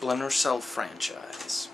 Splinter Cell franchise.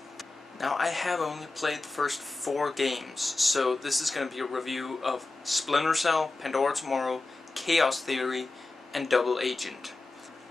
Now, I have only played the first four games, so this is going to be a review of Splinter Cell, Pandora Tomorrow, Chaos Theory, and Double Agent.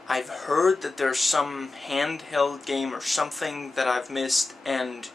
I've heard that there's some handheld game or something that I've missed, and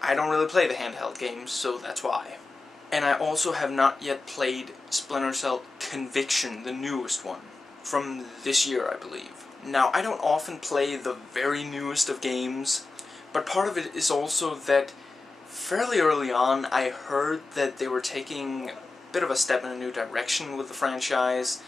I don't really play the handheld games, so that's why. And I also have not yet played Splinter Cell Conviction, the newest one, from this year, I believe. Now, I don't often play the very newest of games, but part of it is also that fairly early on I heard that they were taking a bit of a step in a new direction with the franchise,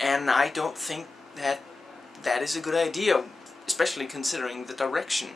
and I don't think that that is a good idea, especially considering the direction.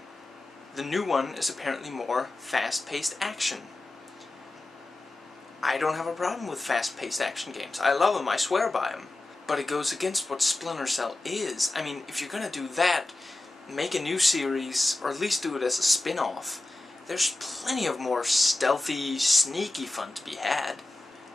The new one is apparently more fast-paced action. I don't have a problem with fast-paced action games. I love them, I swear by them. But it goes against what Splinter Cell is. I mean, if you're gonna do that, make a new series, or at least do it as a spin-off. There's plenty of more stealthy, sneaky fun to be had.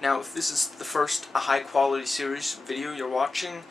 Now, if this is the first a high-quality series video you're watching,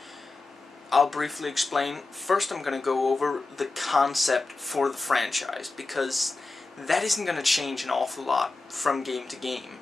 I'll briefly explain. First, I'm going to go over the concept for the franchise, because that isn't going to change an awful lot from game to game.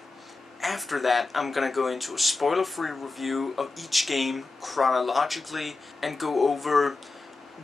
After that, I'm going to go into a spoiler-free review of each game chronologically, and go over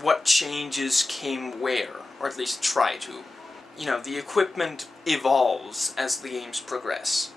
what changes came where, or at least try to. You know, the equipment evolves as the games progress.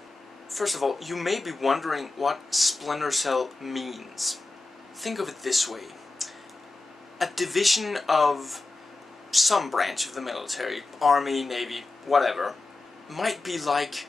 First of all, you may be wondering what Splinter Cell means. Think of it this way. A division of some branch of the military, army, navy, whatever, might be like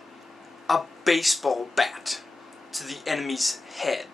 a baseball bat to the enemy's head.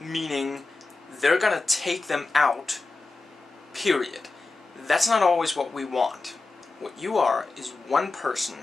Meaning, they're gonna take them out Period. That's not always what we want. What you are is one person,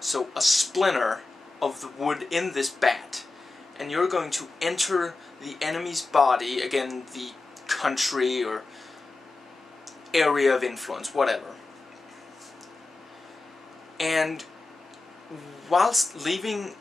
so a splinter of the wood in this bat, and you're going to enter the enemy's body, again, the country or area of influence, whatever. And whilst leaving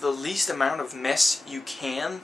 the least amount of mess you can,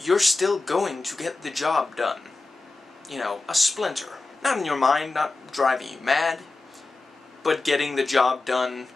you're still going to get the job done you know, a splinter. Not in your mind, not driving you mad, but getting the job done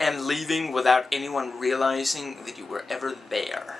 and leaving without anyone realizing that you were ever there.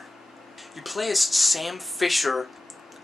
You play as Sam Fisher,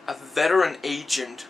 a veteran agent,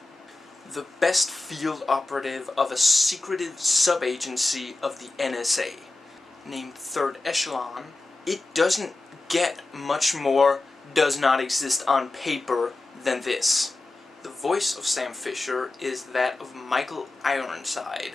the best field operative of a secretive sub-agency of the NSA, named Third Echelon. It doesn't get much more does not exist on paper than this. The voice of Sam Fisher is that of Michael Ironside.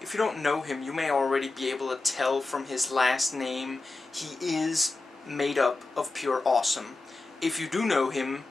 If you don't know him, you may already be able to tell from his last name he is made up of pure awesome. If you do know him,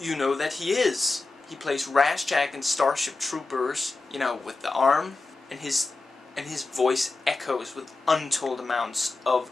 you know that he is. He plays Rasczak in Starship Troopers, you know, with the arm, and his and his voice echoes with untold amounts of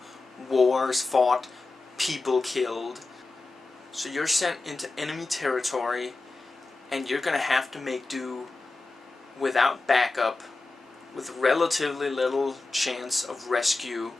wars fought, people killed. So you're sent into enemy territory and you're going to have to make do without backup, with relatively little chance of rescue,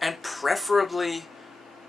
and preferably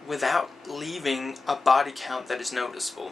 without leaving a body count that is noticeable.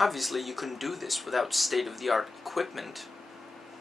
Obviously, you couldn't do this without state-of-the-art equipment,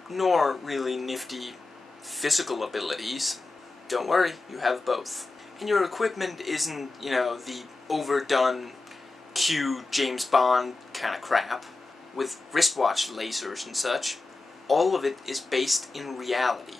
nor really nifty physical abilities. Don't worry, you have both. And your equipment isn't, you know, the overdone Q James Bond kind of crap with wristwatch lasers and such, all of it is based in reality.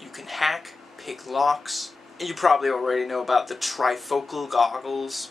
You can hack, pick locks, and you probably already know about the trifocal goggles.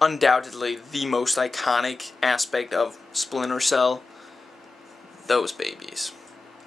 Undoubtedly the most iconic aspect of Splinter Cell. Those babies.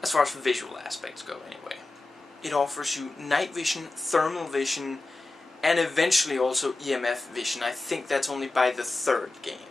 As far as visual aspects go, anyway. It offers you night vision, thermal vision, and eventually also EMF vision. I think that's only by the third game.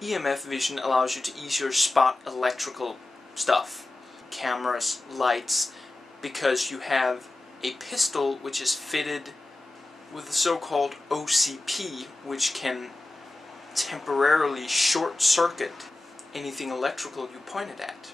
EMF vision allows you to easier spot electrical stuff, cameras, lights, because you have a pistol which is fitted with the so-called OCP, which can temporarily short-circuit anything electrical you point it at.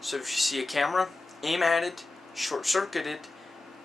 So if you see a camera, aim at it, short-circuit it,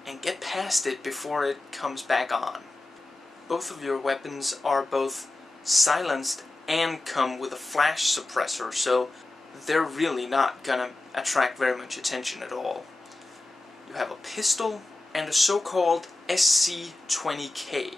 and get past it before it comes back on. Both of your weapons are both silenced and come with a flash suppressor, so they're really not gonna attract very much attention at all. You have a pistol and a so-called SC-20K.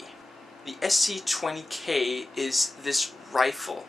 The SC-20K is this rifle.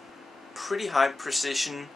Pretty high precision.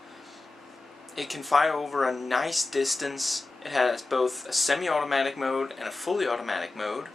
It can fire over a nice distance. It has both a semi-automatic mode and a fully automatic mode.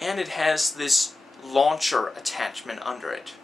And it has this launcher attachment under it.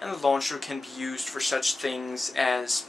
And the launcher can be used for such things as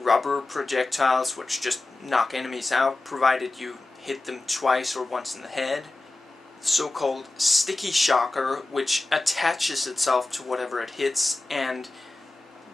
rubber projectiles, which just knock enemies out, provided you hit them twice or once in the head. So-called sticky shocker, which attaches itself to whatever it hits and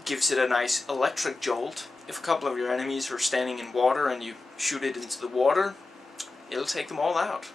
gives it a nice electric jolt. If a couple of your enemies are standing in water and you shoot it into the water, it'll take them all out.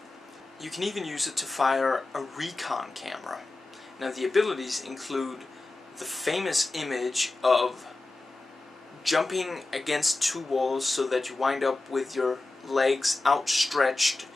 You can even use it to fire a recon camera. Now the abilities include the famous image of jumping against two walls so that you wind up with your legs outstretched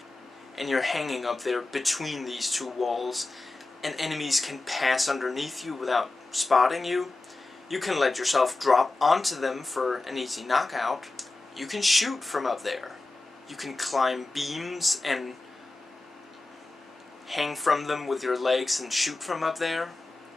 and you're hanging up there between these two walls and enemies can pass underneath you without spotting you. You can let yourself drop onto them for an easy knockout. You can shoot from up there. You can climb beams and hang from them with your legs and shoot from up there.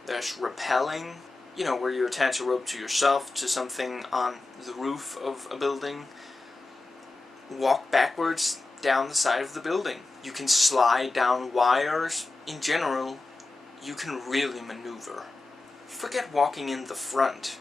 There's rappelling, you know, where you attach a rope to yourself to something on the roof of a building. Walk backwards down the side of the building. You can slide down wires. In general, you can really maneuver. Forget walking in the front.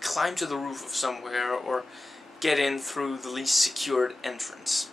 Climb to the roof of somewhere or get in through the least secured entrance.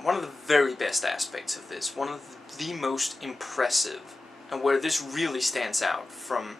One of the very best aspects of this, one of the most impressive, and where this really stands out from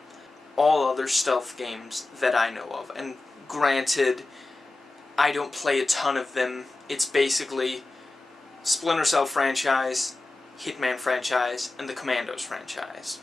all other stealth games that I know of. And granted, I don't play a ton of them. It's basically Splinter Cell franchise, Hitman franchise, and the Commandos franchise.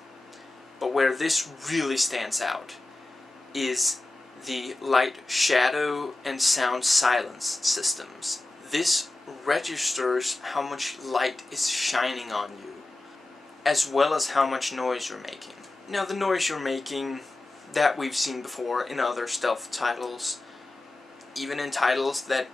But where this really stands out is the light shadow and sound silence systems. This registers how much light is shining on you, as well as how much noise you're making. Now the noise you're making, that we've seen before in other stealth titles, even in titles that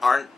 aren't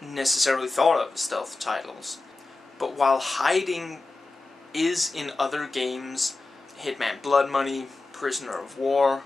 necessarily thought of as stealth titles. But while hiding is in other games, Hitman Blood Money, Prisoner of War,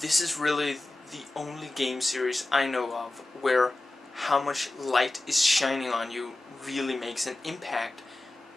this is really the only game series I know of where how much light is shining on you really makes an impact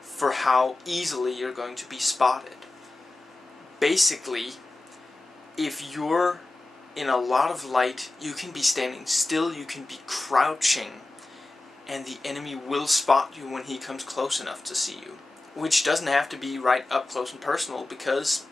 for how easily you're going to be spotted. Basically, if you're in a lot of light, you can be standing still, you can be crouching, and the enemy will spot you when he comes close enough to see you. Which doesn't have to be right up close and personal because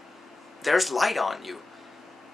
there's light on you.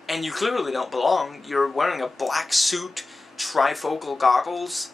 And you clearly don't belong. You're wearing a black suit, trifocal goggles.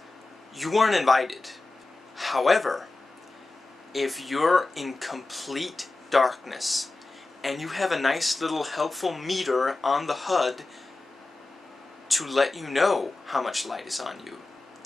You weren't invited. However, if you're in complete darkness and you have a nice little helpful meter on the HUD to let you know how much light is on you.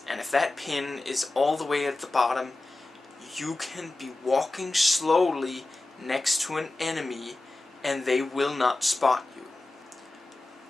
And if that pin is all the way at the bottom, you can be walking slowly next to an enemy and they will not spot you.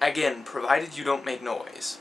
Again, provided you don't make noise.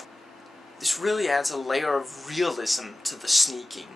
This really adds a layer of realism to the sneaking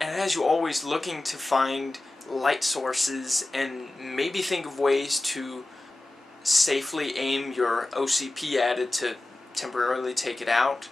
and as has you always looking to find light sources and maybe think of ways to safely aim your OCP it to temporarily take it out.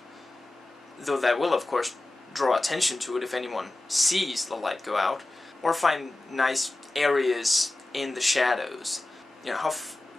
Though that will, of course, draw attention to it if anyone sees the light go out. Or find nice areas in the shadows. You know, how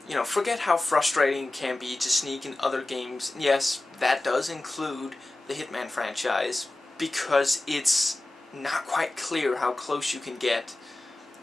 you know, forget how frustrating it can be to sneak in other games. Yes, that does include the Hitman franchise, because it's not quite clear how close you can get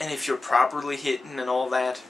and if you're properly hidden and all that.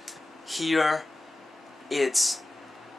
Here, it's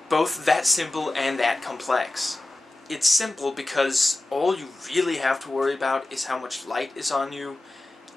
both that simple and that complex. It's simple because all you really have to worry about is how much light is on you,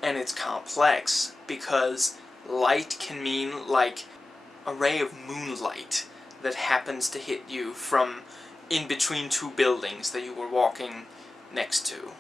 and it's complex because light can mean like a ray of moonlight that happens to hit you from in between two buildings that you were walking next to.